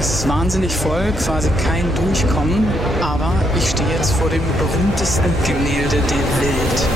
Es ist wahnsinnig voll, quasi kein Durchkommen, aber ich stehe jetzt vor dem berühmtesten Gemälde der Welt.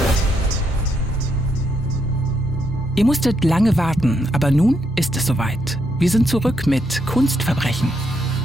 Ihr musstet lange warten, aber nun ist es soweit. Wir sind zurück mit Kunstverbrechen.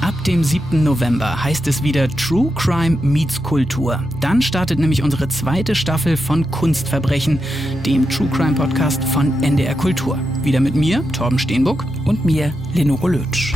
Ab dem 7. November heißt es wieder True Crime meets Kultur. Dann startet nämlich unsere zweite Staffel von Kunstverbrechen, dem True Crime Podcast von NDR Kultur. Wieder mit mir, Torben Steenbuck. Und mir, Lenore Lötsch.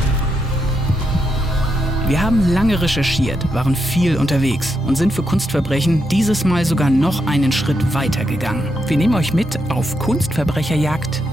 Wir haben lange recherchiert, waren viel unterwegs und sind für Kunstverbrechen dieses Mal sogar noch einen Schritt weiter gegangen. Wir nehmen euch mit auf Kunstverbrecherjagd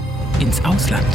ins Ausland.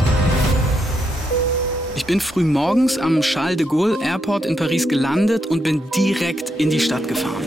Ich bin früh morgens am Charles de Gaulle Airport in Paris gelandet und bin direkt in die Stadt gefahren.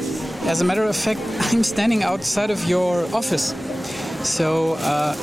As a matter of fact, I'm standing outside of your office. So, uh,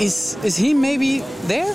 is, is he maybe there?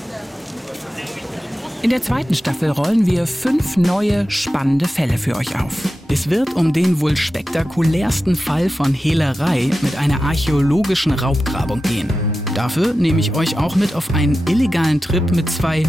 In der zweiten Staffel rollen wir fünf neue, spannende Fälle für euch auf. Es wird um den wohl spektakulärsten Fall von Hehlerei mit einer archäologischen Raubgrabung gehen. Dafür nehme ich euch auch mit auf einen illegalen Trip mit zwei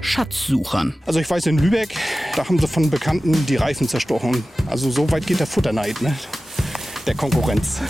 Schatzsuchern. Also ich weiß, in Lübeck, da haben sie von Bekannten die Reifen zerstochen. Also so weit geht der Futterneid ne? der Konkurrenz.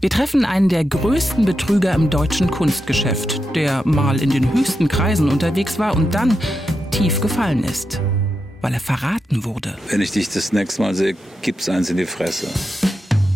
Wir treffen einen der größten Betrüger im deutschen Kunstgeschäft, der mal in den höchsten Kreisen unterwegs war und dann tief gefallen ist, weil er verraten wurde. Wenn ich dich das nächste Mal sehe, gibt's eins in die Fresse.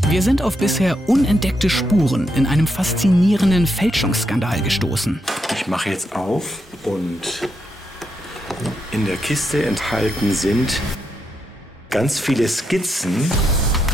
Wir sind auf bisher unentdeckte Spuren in einem faszinierenden Fälschungsskandal gestoßen. Ich mache jetzt auf und in der Kiste enthalten sind ganz viele Skizzen.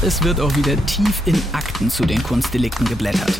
Es wird auch wieder tief in Akten zu den Kunstdelikten geblättert.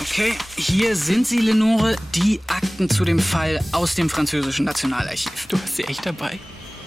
Okay, hier sind sie, Lenore, die Akten zu dem Fall aus dem französischen Nationalarchiv. Du hast sie echt dabei.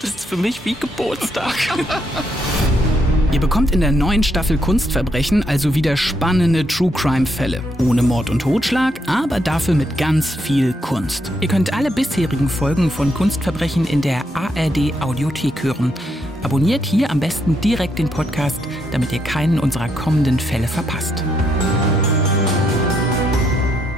Das ist für mich wie Geburtstag. Ihr bekommt in der neuen Staffel Kunstverbrechen also wieder spannende True Crime Fälle. Ohne Mord und Totschlag, aber dafür mit ganz viel Kunst. Ihr könnt alle bisherigen Folgen von Kunstverbrechen in der ARD Audiothek hören. Abonniert hier am besten direkt den Podcast, damit ihr keinen unserer kommenden Fälle verpasst.